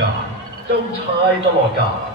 งานเจ้าชายตลอดกาล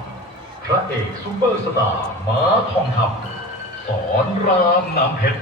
พระเอกซูเปอร์สตาร์ม้าทองคำสอนรามน้ำเพชร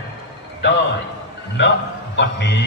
ได้ณบัดนี้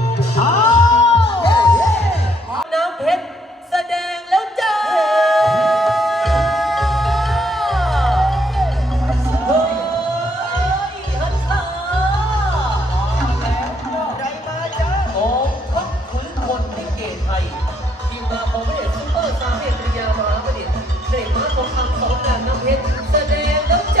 ทีมมาของพระเอกซุปเปอร์สามเหลี่ยมริยามาประเดี๋ยวเด็กมาทองคำสองด่นน้ำเพชรแสดงน้ำใจ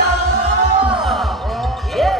เย้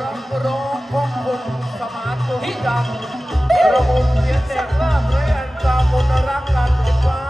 รับรองของผมสมานตุจังระบบเสียงเด็กล่าเรยนตามบนรักการไฟฟ้า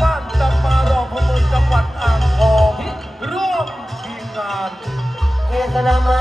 บ้านจำปาดอกพมืจังหวัดอ่างทองร่วมทีมงานเอสนามา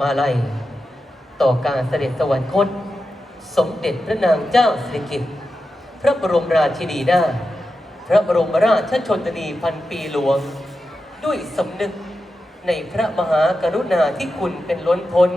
มาลัยต่อการเสด็จสวรรคต สมเด็จพระนางเจ้าสิริกิติ์พระบรมราชินีนาถพระบรมราชชนนีพันปีหลวง ด้วยสำนึกในพระมหากรุณาธิคุณเป็นล้นพ้น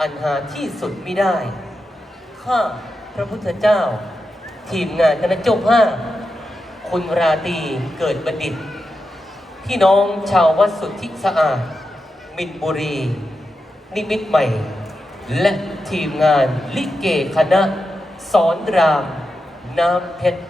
อันหาที่สุดไม่ได้ ข้าพระพุทธเจ้า ทีมงานคณะเจ้าภาพคุณราตีเกิดบัณฑิต พี่น้องชาววัดสุทธิสะอาด มินบุรี นิมิตใหม่ และทีมงานลิเกคณะสอนราม น้ำเพชร